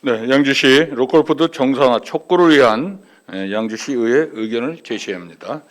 네, 양주시 로컬푸드 정상화 촉구를 위한 에, 양주시의회 의견을 제시합니다.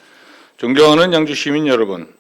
존경하는 양주시민 여러분,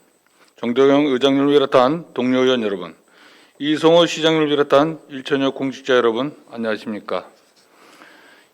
정동영 의장님을 비롯한 동료 의원 여러분, 이성호 시장님을 비롯한 일천여 공직자 여러분, 안녕하십니까?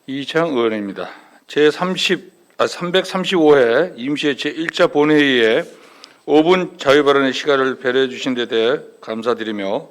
이창 의원입니다. 제 30, 아, 335회 임시회 제1차 본회의에 5분 자유발언의 시간을 배려해 주신 데 대해 감사드리며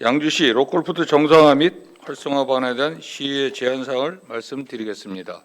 양주시 로컬푸드 정상화 및 활성화 방안에 대한 시의 제안사항을 말씀드리겠습니다.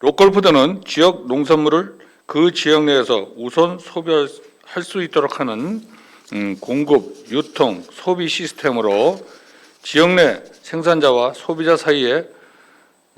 로컬푸드는 지역 농산물을 그 지역 내에서 우선 소비할 수 있도록 하는 음, 공급, 유통, 소비 시스템으로 지역 내 생산자와 소비자 사이에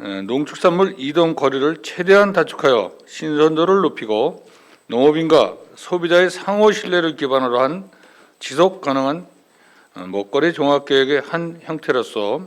에, 농축산물 이동 거리를 최대한 단축하여 신선도를 높이고 농업인과 소비자의 상호 신뢰를 기반으로 한 지속 가능한 어, 먹거리 종합계획의 한 형태로서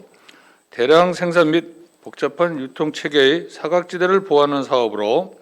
대량 생산 및 복잡한 유통 체계의 사각지대를 보호하는 사업으로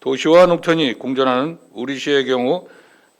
도시와 농촌이 공존하는 우리 시의 경우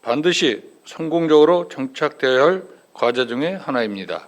반드시 성공적으로 정착되어야 할 과제 중의 하나입니다.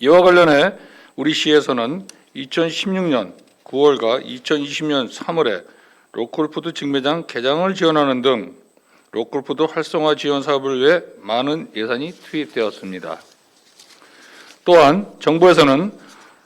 이와 관련해 우리 시에서는 2016년 9월과 2020년 3월에 로컬푸드 직매장 개장을 지원하는 등 로컬푸드 활성화 지원 사업을 위해 많은 예산이 투입되었습니다. 또한 정부에서는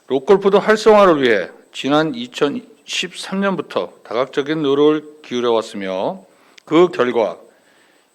로컬푸드 활성화를 위해 지난 2013년부터 다각적인 노력을 기울여 왔으며 그 결과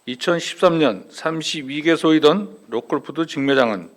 2013년 32개소이던 로컬푸드 직매장은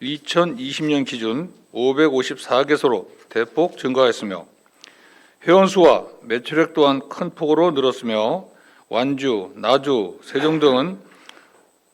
2020년 기준 554개소로 대폭 증가했으며 회원수와 매출액 또한 큰 폭으로 늘었으며 완주, 나주, 세종 등은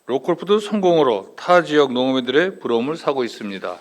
로컬푸드 성공으로 타 지역 농업인들의 부러움을 사고 있습니다.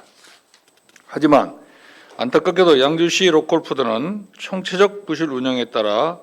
하지만 안타깝게도 양주시 로컬푸드는 총체적 부실 운영에 따라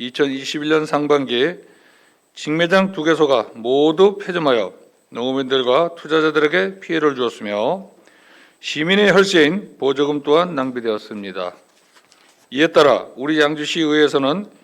2021년 상반기에 직매장 두 개소가 모두 폐점하여 농업인들과 투자자들에게 피해를 주었으며 시민의 혈세인 보조금 또한 낭비되었습니다. 이에 따라 우리 양주시 의회에서는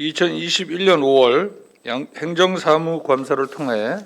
2021년 5월 양- 행정사무감사를 통해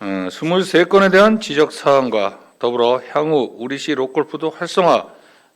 어, 23건에 대한 지적 사항과 더불어 향후 우리시 로컬푸드 활성화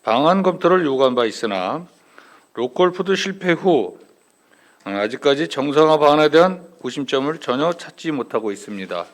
방안 검토를 요구한 바 있으나 로컬푸드 실패 후 어, 아직까지 정상화 방안에 대한 구심점을 전혀 찾지 못하고 있습니다.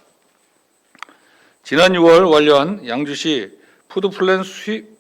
지난 6월 완료한 양주시 푸드플랜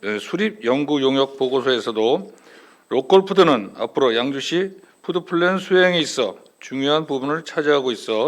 에, 수립 연구 용역 보고서에서도 로컬푸드는 앞으로 양주시 푸드 플랜 수행에 있어 중요한 부분을 차지하고 있어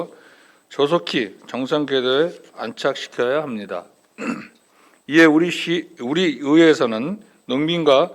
조속히 정상 궤도에 안착시켜야 합니다. 이에 우리 시 우리 의회에서는 농민과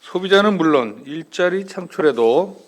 소비자는 물론 일자리 창출에도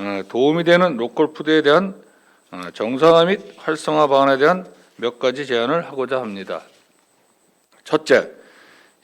어, 도움이 되는 로컬 푸드에 대한 어, 정상화 및 활성화 방안에 대한 몇 가지 제안을 하고자 합니다. 첫째,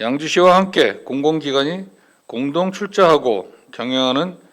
양주시와 함께 공공기관이 공동 출자하고 경영하는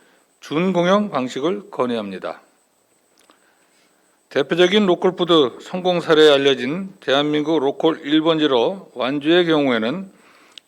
준공영 방식을 건의합니다. 대표적인 로컬푸드 성공 사례에 알려진 대한민국 로컬 1번지로 완주의 경우에는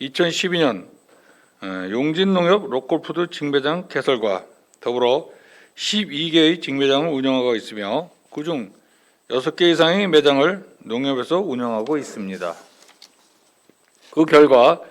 2012년 어, 용진농협 로컬푸드 직매장 개설과 더불어 12개의 직매장을 운영하고 있으며 그중 6개 이상의 매장을 농협에서 운영하고 있습니다. 그 결과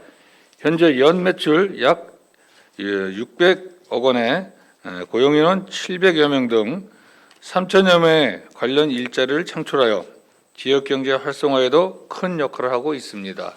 현재 연 매출 약 600억 원에 고용인원 700여 명 등 3천여 명의 관련 일자리를 창출하여 지역 경제 활성화에도 큰 역할을 하고 있습니다.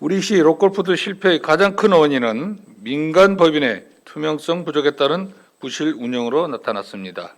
우리 시 로컬푸드 실패의 가장 큰 원인은 민간 법인의 투명성 부족에 따른 부실 운영으로 나타났습니다.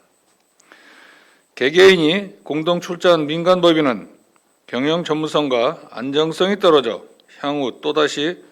개개인이 공동 출자한 민간 법인은 경영 전문성과 안정성이 떨어져 향후 또다시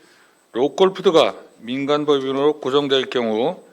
로컬푸드가 민간 법인으로 구성될 경우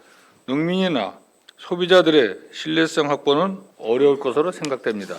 농민이나 소비자들의 신뢰성 확보는 어려울 것으로 생각됩니다.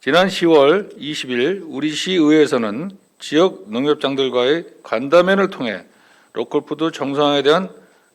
지난 10월 20일 우리 시의회에서는 지역 농협장들과의 간담회를 통해 로컬푸드 정상화에 대한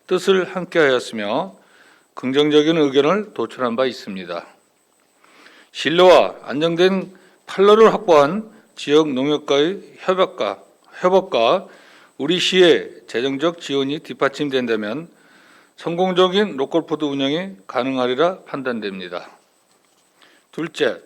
뜻을 함께하였으며 긍정적인 의견을 도출한 바 있습니다. 신뢰와 안정된 판로를 확보한 지역 농협과의 협약과 협업과 우리 시의 재정적 지원이 뒷받침된다면 성공적인 로컬푸드 운영이 가능하리라 판단됩니다. 둘째,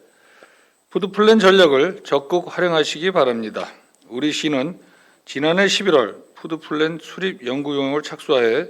푸드플랜 전략을 적극 활용하시기 바랍니다. 우리 시는 지난해 11월 푸드플랜 수립 연구 용역을 착수하여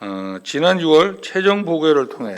어, 지난 6월 최종 보고회를 통해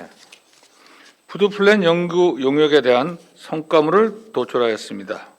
푸드플랜 연구 용역에 대한 성과물을 도출하였습니다.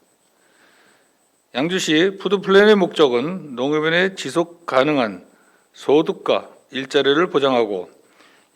양주시 푸드플랜의 목적은 농업인의 지속 가능한 소득과 일자리를 보장하고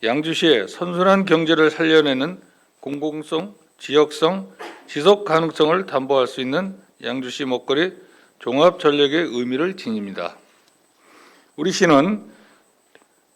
양주시의 선순환 경제를 살려내는 공공성, 지역성, 지속 가능성을 담보할 수 있는 양주시 먹거리 종합 전략의 의미를 지닙니다. 우리 시는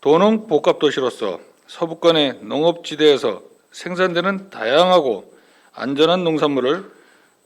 도농 복합 도시로서 서부권의 농업지대에서 생산되는 다양하고 안전한 농산물을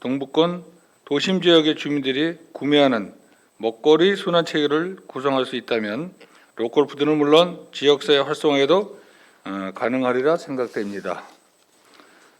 동북권 도심 지역의 주민들이 구매하는 먹거리 순환 체계를 구성할 수 있다면 로컬푸드는 물론 지역사회 활성화에도 어, 가능하리라 생각됩니다.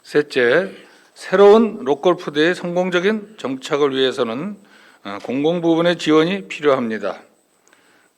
셋째, 새로운 로컬푸드의 성공적인 정착을 위해서는 어, 공공 부분의 지원이 필요합니다.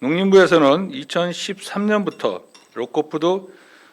농림부에서는 2013년부터 로컬푸드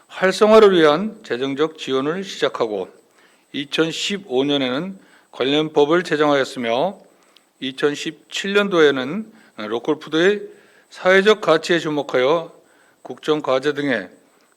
활성화를 위한 재정적 지원을 시작하고 2015년에는 관련 법을 제정하였으며 2017년도에는 로컬푸드의 사회적 가치에 주목하여 국정과제 등의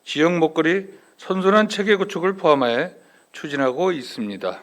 지역 먹거리 선순환 체계 구축을 포함하여 추진하고 있습니다.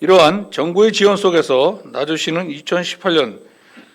이러한 정부의 지원 속에서 나주시는 2018년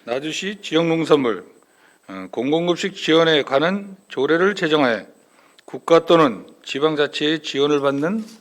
나주시 지역 농산물 어, 공공급식 지원에 관한 조례를 제정하여 국가 또는 지방자치의 지원을 받는 어,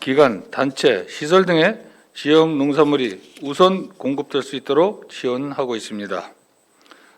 기관, 단체, 시설 등의 지역 농산물이 우선 공급될 수 있도록 지원하고 있습니다.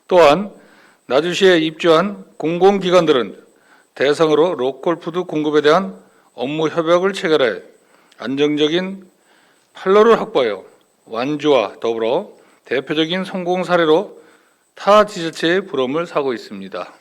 또한 나주시에 입주한 공공기관들은 대상으로 로컬푸드 공급에 대한 업무 협약을 체결해 안정적인 판로를 확보하여 완주와 더불어 대표적인 성공 사례로 타 지자체의 부름을 사고 있습니다.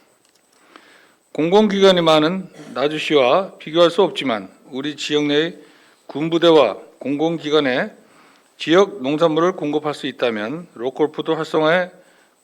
공공기관이 많은 나주시와 비교할 수 없지만 우리 지역 내의 군부대와 공공기관에 지역 농산물을 공급할 수 있다면 로컬푸드 활성화에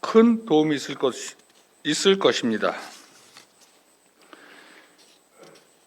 큰 도움이 있을, 것, 있을 것입니다.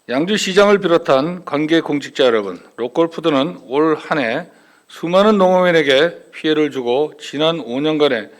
양주시장을 비롯한 관계 공직자 여러분, 로컬푸드는 올 한 해 수많은 농업인에게 피해를 주고 지난 5년간의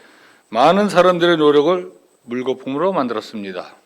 많은 사람들의 노력을 물거품으로 만들었습니다.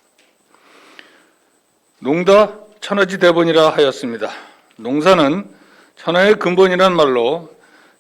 농다 천하지 대본이라 하였습니다. 농사는 천하의 근본이란 말로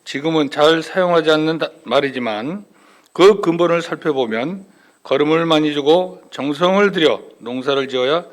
지금은 잘 사용하지 않는 다- 말이지만 그 근본을 살펴보면 걸음을 많이 주고 정성을 들여 농사를 지어야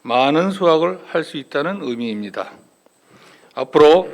많은 수확을 할 수 있다는 의미입니다. 앞으로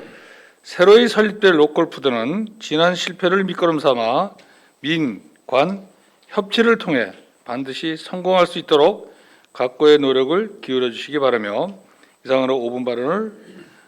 새로이 설립될 로컬푸드는 지난 실패를 밑거름 삼아 민, 관, 협치를 통해 반드시 성공할 수 있도록 각고의 노력을 기울여 주시기 바라며 이상으로 5분 발언을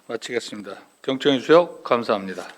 마치겠습니다. 경청해 주셔서 감사합니다.